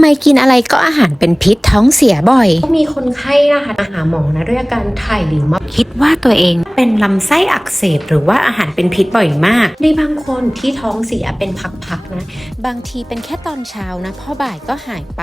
ไมกินอะไรก็อาหารเป็นพิษท้องเสียบ่อยก็มีคนไข้นะคะมาหาหมอนะด้วยอาการถ่ายหรือมาคิดว่าตัวเองเป็นลำไส้อักเสบหรือว่าอาหารเป็นพิษบ่อยมาก ในบางคนที่ท้องเสียเป็นพักๆนะ บางทีเป็นแค่ตอนเช้านะพอบ่ายก็หายไป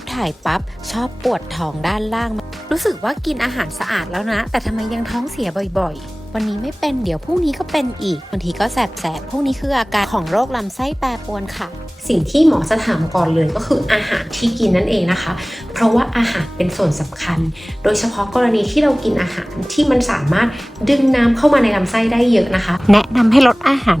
ถ่ายปั๊บชอบปวดท้องด้านล่าง รู้สึกว่ากินอาหารสะอาดแล้วนะ แต่ทำไมยังท้องเสียบ่อยๆ วันนี้ไม่เป็นเดี๋ยวพรุ่งนี้ก็เป็นอีกบางทีก็แสบๆพวกนี้คืออาการของโรคลำไส้แปรปรวนค่ะ สิ่งที่หมอจะถามก่อนเลยก็คืออาหารที่กินนั่นเองนะคะ เพราะว่าอาหารเป็นส่วนสำคัญ โดยเฉพาะกรณีที่เรากินอาหารที่มันสามารถดึงน้ำเข้ามาในลำไส้ได้เยอะนะคะ แนะนำให้ลดอาหาร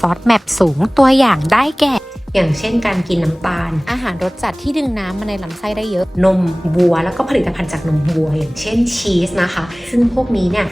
ฟอสแมปสูงตัวอย่างได้แก่อย่างเช่นการกินน้ำตาล อาหารรสจัดที่ดึงน้ำมาในลำไส้ได้เยอะ นมวัว แล้วก็ผลิตภัณฑ์จากนมวัว อย่างเช่นชีสนะคะ ซึ่งพวกนี้เนี่ย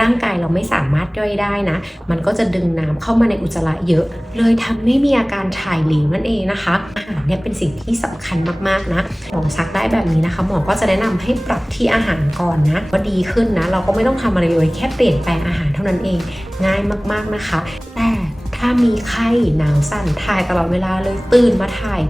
ร่างกายเราไม่สามารถย่อยได้นะ มันก็จะดึงน้ำเข้ามาในอุจจาระเยอะ เลยทำให้มีอาการถ่ายเหลวนั่นเองนะคะ อาหารเนี่ยเป็นสิ่งที่สำคัญมากๆนะ หมอชักได้แบบนี้นะคะ หมอก็จะแนะนำให้ปรับที่อาหารก่อนนะว่าดีขึ้นนะ เราก็ไม่ต้องทำอะไรเลยแค่เปลี่ยนแปลงอาหารเท่านั้นเอง ง่ายมากๆนะคะ แต่ถ้ามีไข้หนาวสั่นถ่ายตลอดเวลาเลยตื่นมาถ่าย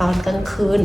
ตอนกลางคืน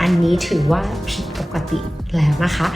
อันนี้ถือว่าผิดปกติแล้วนะคะ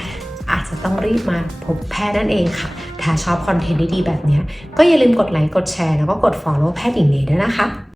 อาจจะต้องรีบมาพบแพทย์นั่นเองค่ะ ถ้าชอบคอนเทนต์ดีๆแบบนี้ก็อย่าลืมกดไลค์กดแชร์แล้วก็กด follow แพทย์หญิงเนยด้วยนะคะ